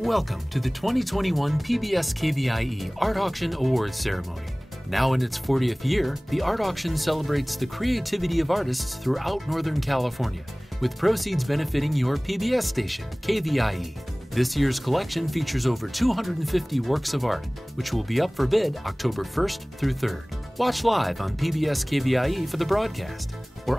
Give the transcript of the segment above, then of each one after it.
Welcome to the 2021 PBS KVIE Art Auction Awards Ceremony. Now in its 40th year, the art auction celebrates the creativity of artists throughout Northern California, with proceeds benefiting your PBS station, KVIE. This year's collection features over 250 works of art, which will be up for bid October 1st through 3rd. Watch live on PBS KVIE for the broadcast or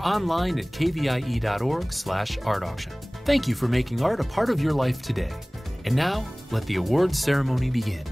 online at kvie.org/artauction. Thank you for making art a part of your life today. And now, let the awards ceremony begin.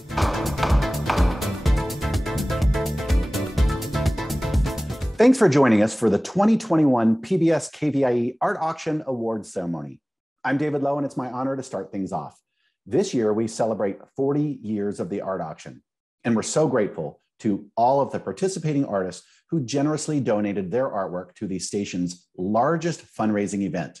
Thanks for joining us for the 2021 PBS KVIE Art Auction Awards Ceremony. I'm David Lowe, and it's my honor to start things off. This year, we celebrate 40 years of the art auction, and we're so grateful to all of the participating artists who generously donated their artwork to the station's largest fundraising event.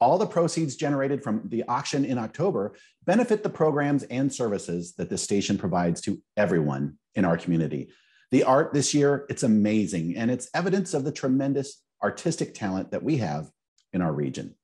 All the proceeds generated from the auction in October benefit the programs and services that the station provides to everyone in our community. The art this year, it's amazing, and it's evidence of the tremendous artistic talent that we have in our region.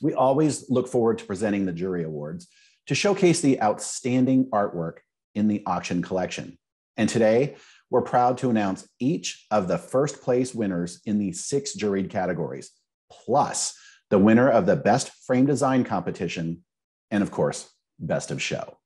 We always look forward to presenting the jury awards to showcase the outstanding artwork in the auction collection. And today, we're proud to announce each of the first place winners in the six juried categories, plus the winner of the Best Frame Design competition, and of course, Best of Show.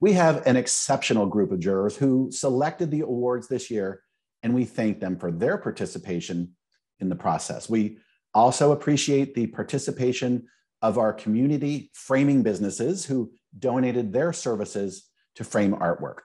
We have an exceptional group of jurors who selected the awards this year, and we thank them for their participation in the process. We also appreciate the participation of our community framing businesses who donated their services to frame artwork.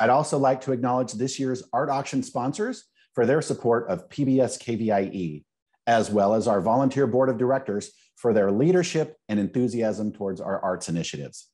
I'd also like to acknowledge this year's art auction sponsors for their support of PBS KVIE, as well as our volunteer board of directors for their leadership and enthusiasm towards our arts initiatives.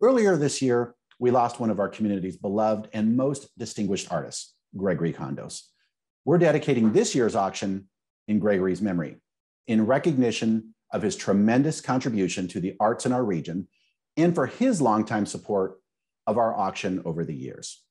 Earlier this year, we lost one of our community's beloved and most distinguished artists, Gregory Kondos. We're dedicating this year's auction in Gregory's memory in recognition of his tremendous contribution to the arts in our region and for his longtime support of our auction over the years.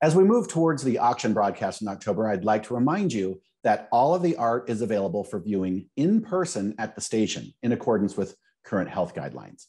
As we move towards the auction broadcast in October, I'd like to remind you that all of the art is available for viewing in person at the station in accordance with current health guidelines.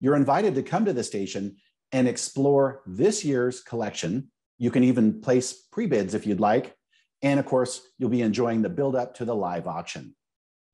You're invited to come to the station and explore this year's collection. You can even place pre-bids if you'd like. And of course, you'll be enjoying the build up to the live auction.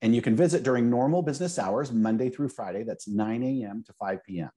And you can visit during normal business hours, Monday through Friday, that's 9 a.m. to 5 p.m.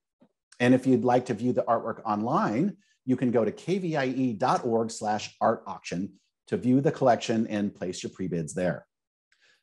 And if you'd like to view the artwork online, you can go to kvie.org slash art auction to view the collection and place your pre-bids there.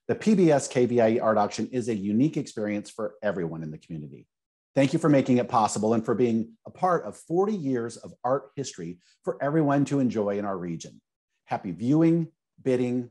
The PBS KVIE art auction is a unique experience for everyone in the community. Thank you for making it possible and for being a part of 40 years of art history for everyone to enjoy in our region. Happy viewing, bidding,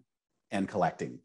and collecting.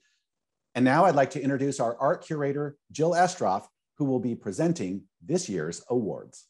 And now I'd like to introduce our art curator, Jill Estroff, who will be presenting this year's awards.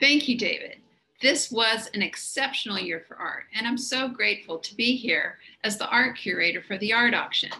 Thank you, David. This was an exceptional year for art, and I'm so grateful to be here as the art curator for the art auction.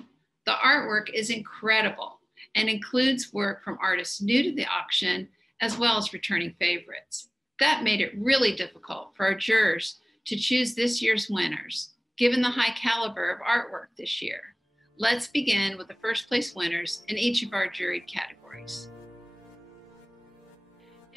The artwork is incredible and includes work from artists new to the auction as well as returning favorites. That made it really difficult for our jurors to choose this year's winners, given the high caliber of artwork this year. Let's begin with the first place winners in each of our juried categories.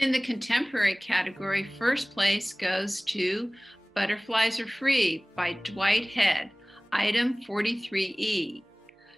In the contemporary category, first place goes to Butterflies Are Free by Dwight Head, item 43E.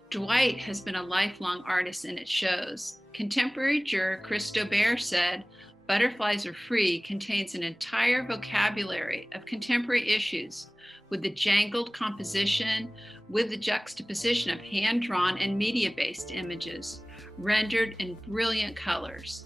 Dwight has been a lifelong artist and it shows. Contemporary juror Christo Bear said, Butterflies Are Free contains an entire vocabulary of contemporary issues with the jangled composition, with the juxtaposition of hand drawn and media based images, rendered in brilliant colors.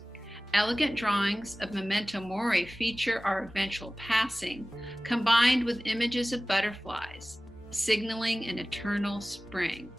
Elegant drawings of memento mori feature our eventual passing, combined with images of butterflies, signaling an eternal spring.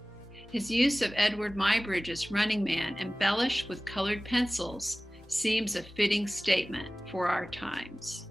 His use of Eadweard Muybridge's Running Man, embellished with colored pencils, seems a fitting statement for our times.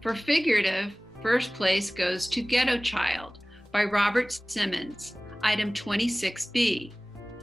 For figurative, first place goes to Ghetto Child by Robert Simmons, item 26B.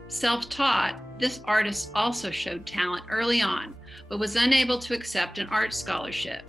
Self taught, this artist also showed talent early on, but was unable to accept an art scholarship.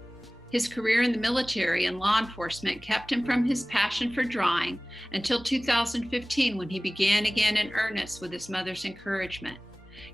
His career in the military and law enforcement kept him from his passion for drawing until 2015 when he began again in earnest with his mother's encouragement.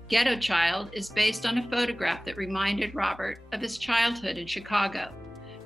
Ghetto Child is based on a photograph that reminded Robert of his childhood in Chicago.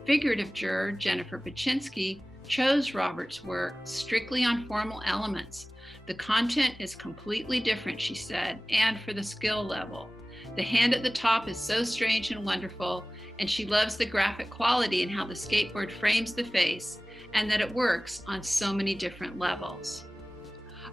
Figurative juror Jennifer Paczynski chose Robert's work strictly on formal elements. The content is completely different, she said, and for the skill level. The hand at the top is so strange and wonderful, and she loves the graphic quality and how the skateboard frames the face and that it works on so many different levels.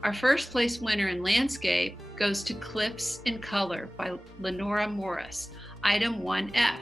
Our first place winner in landscape goes to Cliffs in Color by Lenora Morris, item 1F.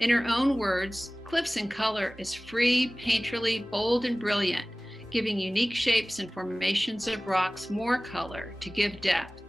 In her own words, Cliffs in Color is free, painterly, bold, and brilliant, giving unique shapes and formations of rocks more color to give depth.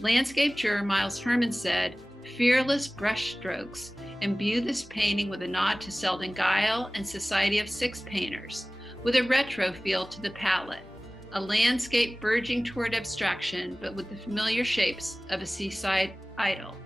Landscape juror Miles Herman said, Fearless brushstrokes imbue this painting with a nod to Selden Gile and Society of Six Painters, with a retro feel to the palette, a landscape verging toward abstraction, but with the familiar shapes of a seaside idyll.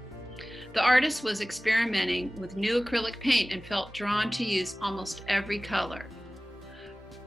The artist was experimenting with new acrylic paint and felt drawn to use almost every color.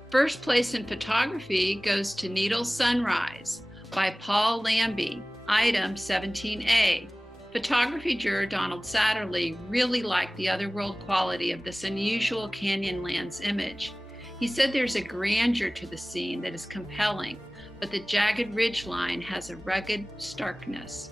First place in photography goes to Needle Sunrise by Paul Lambie, item 17A. Photography juror Donald Satterley really liked the otherworld quality of this unusual Canyonlands image. He said there's a grandeur to the scene that is compelling, but the jagged ridge line has a rugged starkness.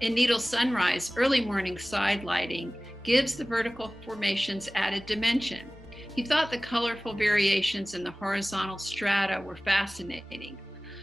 In Needle Sunrise, early morning side lighting gives the vertical formations added dimension. He thought the colorful variations in the horizontal strata were fascinating.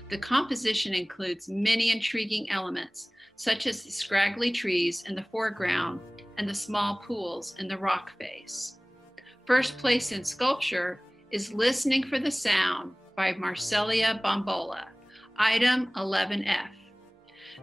The composition includes many intriguing elements, such as the scraggly trees in the foreground and the small pools in the rock face. First place in sculpture is Listening for the Sound by Marcelia Bombola, item 11F.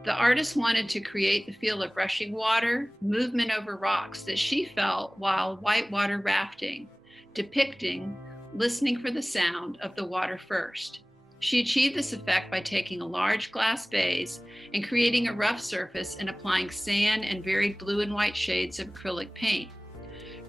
The artist wanted to create the feel of rushing water, movement over rocks that she felt while whitewater rafting, depicting listening for the sound of the water first. She achieved this effect by taking a large glass vase and creating a rough surface and applying sand and varied blue and white shades of acrylic paint.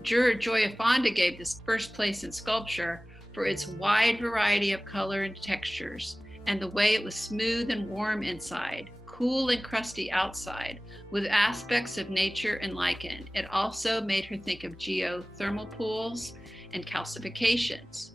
Juror Joya Fonda gave this first place in sculpture for its wide variety of color and textures and the way it was smooth and warm inside, cool and crusty outside with aspects of nature and lichen. It also made her think of geothermal pools and calcifications.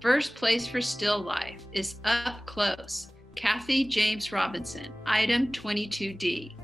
First place for still life is Up Close, Kathy James Robinson, item 22D.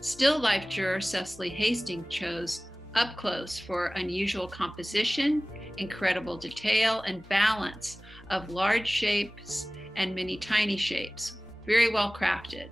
Still life juror Cecily Hastings chose Up Close for unusual composition, incredible detail, and balance of large shapes and many tiny shapes. Very well crafted.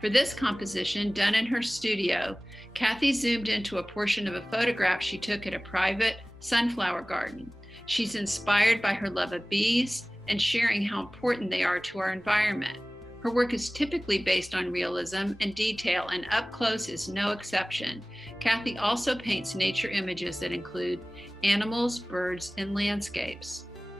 For this composition, done in her studio, Kathy zoomed into a portion of a photograph she took at a private sunflower garden. She's inspired by her love of bees and sharing how important they are to our environment. Her work is typically based on realism and detail, and up close is no exception. Kathy also paints nature images that include animals, birds, and landscapes.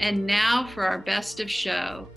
And now for our best of show.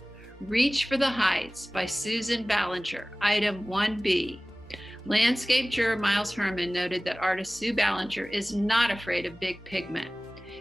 Reach for the Heights by Susan Ballinger, item 1B. Landscape juror Miles Herman noted that artist Sue Ballinger is not afraid of big pigment.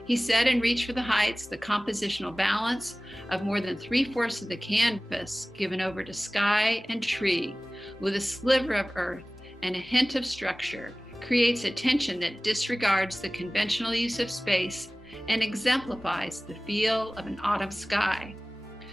He said in Reach for the Heights, the compositional balance of more than three fourths of the canvas given over to sky and tree, with a sliver of earth and a hint of structure, creates a tension that disregards the conventional use of space and exemplifies the feel of an autumn sky.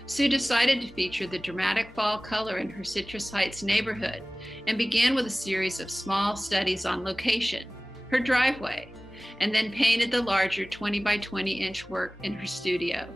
Sue decided to feature the dramatic fall color in her Citrus Heights neighborhood and began with a series of small studies on location, her driveway, and then painted the larger 20 by 20 inch work in her studio.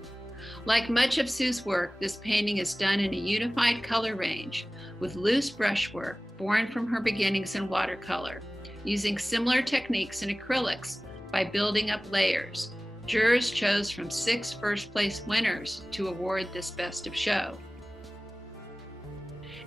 Like much of Sue's work, this painting is done in a unified color range with loose brushwork born from her beginnings in watercolor, using similar techniques in acrylics by building up layers, Jurors chose from six first place winners to award this Best of Show.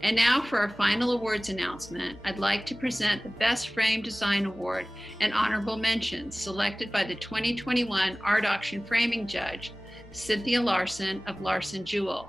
And now for our final awards announcement, I'd like to present the Best Frame Design Award and honorable mentions selected by the 2021 Art Auction Framing Judge, Cynthia Larson of Larson-Juhl.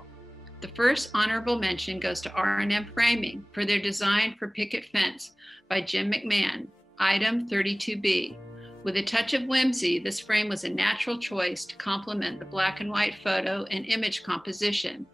The first honorable mention goes to R&M Framing for their design for Picket Fence by Jim McMahon, item 32B. With a touch of whimsy, this frame was a natural choice to complement the black and white photo and image composition.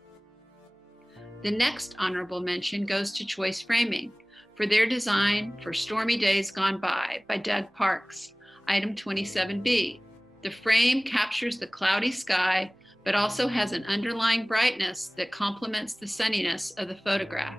The next honorable mention goes to Choice Framing for their design for Stormy Days Gone By by Doug Parks. Item 27B. The frame captures the cloudy sky, but also has an underlying brightness that complements the sunniness of the photograph.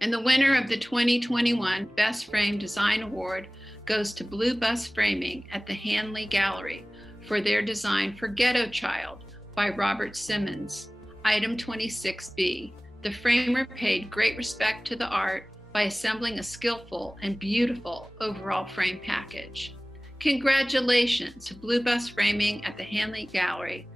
And the winner of the 2021 Best Frame Design Award goes to Blue Bus Framing at the Hanley Gallery for their design for Ghetto Child by Robert Simmons. Item 26B. The framer paid great respect to the art by assembling a skillful and beautiful overall frame package. Congratulations to Blue Bus Framing at the Hanley Gallery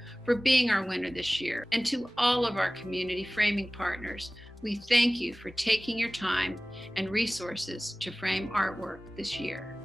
for being our winner this year, and to all of our community framing partners. We thank you for taking your time and resources to frame artwork this year.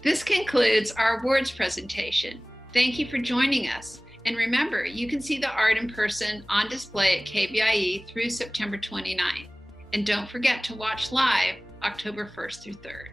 This concludes our awards presentation. Thank you for joining us. And remember, you can see the art in person on display at KVIE through September 29th. And don't forget to watch live October 1st through 3rd.